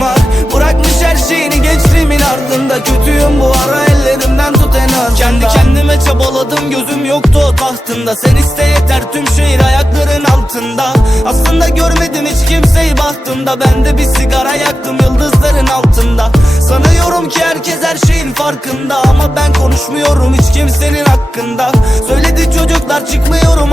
var. Bırakmış her şeyini gençliğimin ardında. Kötüyüm bu ara ellerimden tut en azından. Kendi kendime çabaladım gözüm yoktu o tahtında. Sen iste yeter tüm şehir ayakların altında. Aslında görmedim hiç kimseyi bahtımda Ben de bir sigara yaktım yıldızların altında. Sanıyorum ki herkes her şeyin farkında. Ama ben konuşmuyorum hiç kimsenin hakkında. Söyledi çocuklar çıkmıyorum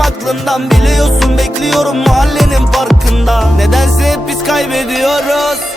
aklından Biliyorsun bekliyorum mahallenin farkında. Nedense hep biz kaybediyoruz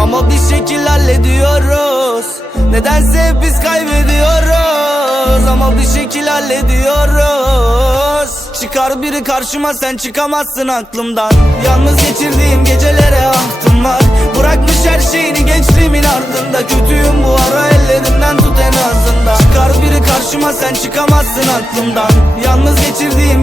ama bir şekil hallediyoruz. Nedense biz kaybediyoruz. Ama bir şekil hallediyoruz. Çıkar biri karşıma sen çıkamazsın aklımdan. Yalnız geçirdiğim gecelere ahtım var. Bırakmış her şeyini gençliğimin ardında. Kötüyüm bu ara ellerimden tut en azından. Çıkar biri karşıma sen çıkamazsın aklımdan. Yalnız geçirdiğim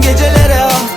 gecelere ahtım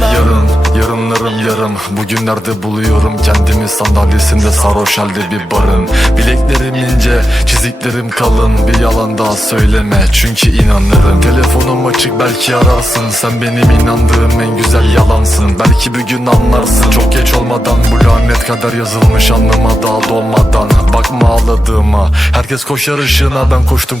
yarın, yarınlarım yarım. Bugünlerde buluyorum kendimi. Sandalyesinde sarhoş halde bir barın. Bileklerim ince, çiziklerim kalın. Bir yalan daha söyleme çünkü inanırım. Telefonum açık belki ararsın. Sen benim inandığım en güzel yalansın. Belki bir gün anlarsın. Çok geç olmadan bu lanet kadar yazılmış anlama daha dolmadan Bakma ağladığıma. Herkes koşar ışığına ben koştum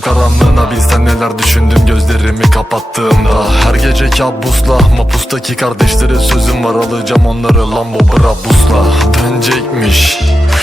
karanlığına. Bilsen neler düşündüm gözlerimi kapattığımda. Her gece kabusla mapustaki kardeşlere sözüm var. Alacağım onları Lambo Brabus'la. Dönecekmiş.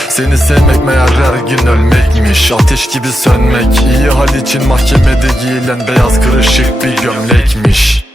Seni sevmek meğer her gün ölmekmiş. Ateş gibi sönmek iyi hal için mahkemede giyilen beyaz kırışık bir gömlekmiş.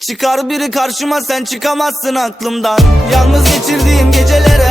Çıkar biri karşıma sen çıkamazsın aklımdan. Yalnız geçirdiğim gecelere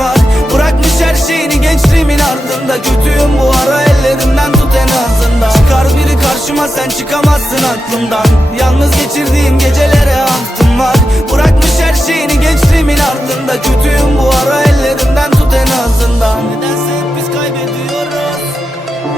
var. Bırakmış her şeyini gençliğimin ardında. Kötüyüm bu ara ellerimden tut en azından. Çıkar biri karşıma sen çıkamazsın aklımdan. Yalnız geçirdiğim gecelere ahtım var. Bırakmış her şeyini gençliğimin ardında. Kötüyüm bu ara ellerimden tut en azından. Nedense hep biz kaybediyoruz.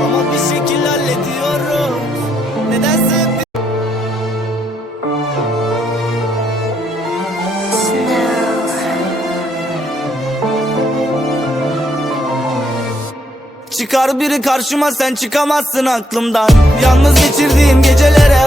Ama bir şekil Çıkar biri karşıma sen çıkamazsın aklımdan. Yalnız geçirdiğim gecelere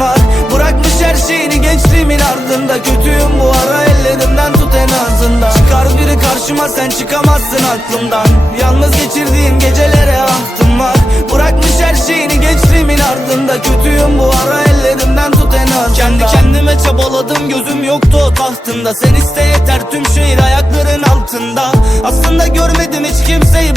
var. Bırakmış her şeyini gençliğimin ardında. Kötüyüm bu ara ellerimden tut en azından. Çıkar biri karşıma sen çıkamazsın aklımdan. Yalnız geçirdiğim gecelere ahtım var. Bırakmış her şeyini gençliğimin ardında. Kötüyüm bu ara ellerimden tut en azından. Kendi kendime çabaladım gözüm yoktu o tahtında. Sen iste yeter tüm şehir ayakların altında. Aslında görmedim hiç kimseyi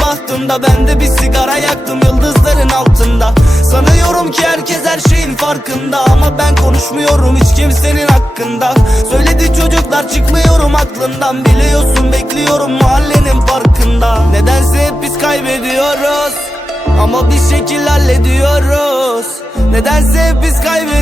bahtımda. Ben de bir sigara yaktım yıldızların altında. Sanıyorum ki herkes her şeyin farkında Ama ben konuşmuyorum hiç kimsenin hakkında. Söyledi çocuklar çıkmıyorum aklından Biliyorsun bekliyorum mahallenin farkında. Nedense hep biz kaybediyoruz ama bir şekil hallediyoruz. Nedense hep biz kaybediyoruz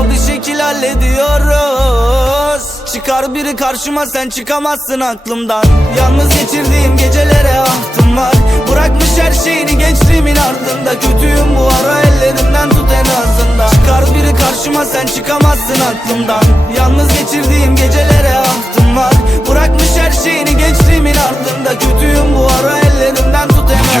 Ama bir şekil hallediyoruz. Çıkar biri karşıma sen çıkamazsın aklımdan. Yalnız geçirdiğim gecelere ahtım var. Bırakmış her şeyini gençliğimin ardında. Kötüyüm bu ara ellerimden tut en azından. Çıkar biri karşıma sen çıkamazsın aklımdan. Yalnız geçirdiğim gecelere ahtım var. Bırakmış her şeyini gençliğimin ardında. Kötüyüm bu ara ellerimden tut en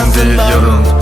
azından değil yarın,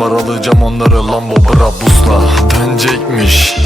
var Alacağım onları. Lambo Brabus'la Dönecekmiş.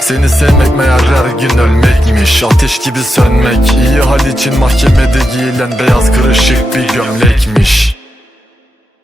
Seni sevmek meğer her gün ölmekmiş. Ateş gibi sönmek. İyi hal için mahkemede giyilen beyaz kırışık bir gömlekmiş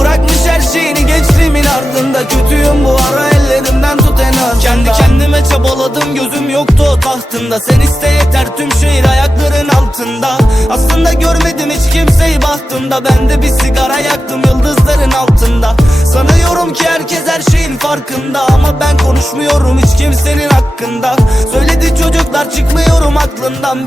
Bırakmış her şeyini gençliğimin ardında. Kötüyüm bu ara ellerimden tut en azından. Kendi kendime çabaladım gözüm yoktu o tahtında. Sen iste yeter tüm şehir ayakların altında. Aslında görmedim hiç kimseyi bahtımda Ben de bir sigara yaktım yıldızların altında. Sanıyorum ki herkes her şeyin farkında. Ama ben konuşmuyorum hiç kimsenin hakkında. Söyledi çocuklar çıkmıyorum aklından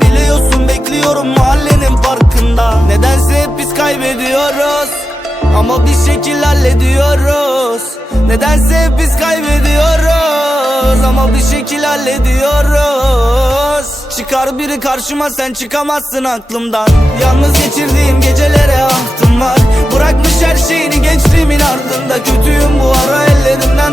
Biliyorsun bekliyorum mahallenin farkında. Nedense hep biz kaybediyoruz ama bir şekil hallediyoruz. Nedense biz kaybediyoruz. Ama bir şekil hallediyoruz. Çıkar biri karşıma sen çıkamazsın aklımdan. Yalnız geçirdiğim gecelere ahtım var. Bırakmış her şeyini gençliğimin ardında. Kötüyüm bu ara ellerimden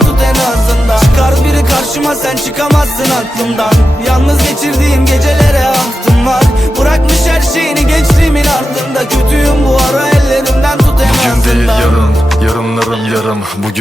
tut en azından. Çıkar biri karşıma sen çıkamazsın aklımdan. Yalnız geçirdiğim gecelere ahtım var. Bırakmış her şeyini gençliğimin ardında. Kötüyüm bu ara ellerimden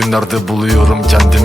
Bugünlerde buluyorum kendimi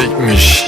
Dönecekmiş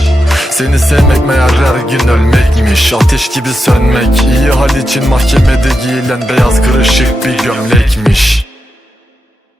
seni sevmek meğer her gün ölmekmiş. Ateş gibi sönmek iyi hal için mahkemede giyilen beyaz kırışık bir gömlekmiş.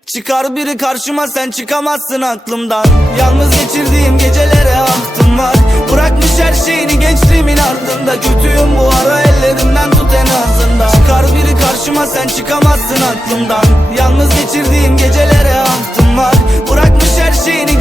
Çıkar biri karşıma sen çıkamazsın aklımdan. Yalnız geçirdiğim gecelere ahtım var. Bırakmış her şeyini gençliğimin ardında. Kötüyüm bu ara ellerimden tut en azından. Çıkar biri karşıma sen çıkamazsın aklımdan. Yalnız geçirdiğim gecelere ahtım var. Bırakmış her şeyini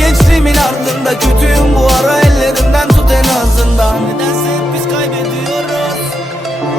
ardında Kötüyüm bu ara ellerimden tut en azından. Nedense hep biz kaybediyoruz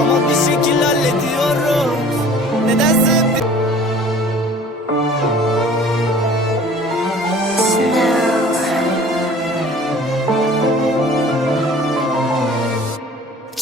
Ama bir şekil hallediyoruz. Nedense hep biz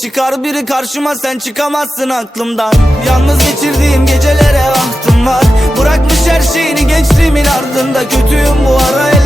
Çıkar biri karşıma sen çıkamazsın aklımdan. Yalnız geçirdiğim gecelere ahtım var. Bırakmış her şeyini gençliğimin ardında. Kötüyüm bu ara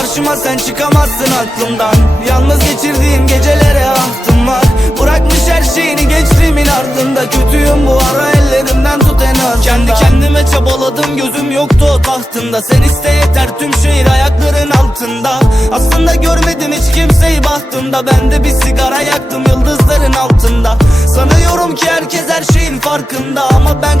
karşıma sen çıkamazsın aklımdan. Yalnız geçirdiğim gecelere ahtım var. Bırakmış her şeyini gençliğimin ardında Kötüyüm bu ara ellerimden tut en azından. Kendi kendime çabaladım gözüm yoktu o tahtında. Sen iste yeter tüm şehir ayakların altında. Aslında görmedim hiç kimseyi bahtımda. Ben de bir sigara yaktım yıldızların altında. Sanıyorum ki herkes her şeyin farkında. Ama ben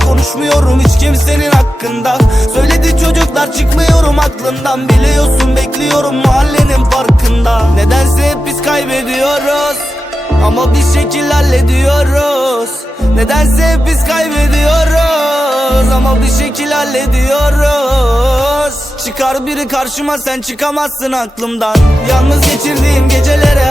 konuşmuyorum hiç kimsenin hakkında. Söyledi çocuklar çıkmıyorum aklından Biliyorsun bekliyorum mahallenin farkında. Nedense hep biz kaybediyoruz ama bir şekil hallediyoruz. Nedense biz kaybediyoruz. Ama bir şekil hallediyoruz. Çıkar biri karşıma sen çıkamazsın aklımdan. Yalnız geçirdiğim gecelere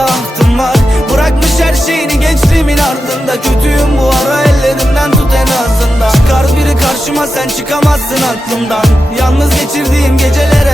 ahtım var. Bırakmış her şeyini gençliğimin ardında. Kötüyüm bu ara ellerimden tut en azından. Çıkar biri karşıma sen çıkamazsın aklımdan. Yalnız geçirdiğim gecelere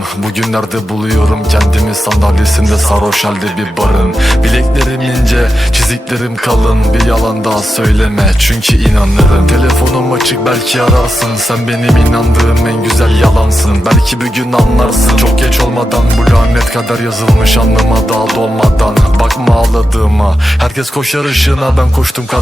yarım Bugünlerde buluyorum kendimi sandalyesinde sarhoş halde bir barın. Bileklerim ince, çiziklerim kalın Bir yalan daha söyleme çünkü inanırım. Telefonum açık belki ararsın Sen benim inandığım en güzel yalansın. Belki bir gün anlarsın Çok geç olmadan bu lanet kadar yazılmış anlama daha dolmadan. Bakma ağladığıma Herkes koşar ışığına ben koştum karanlığa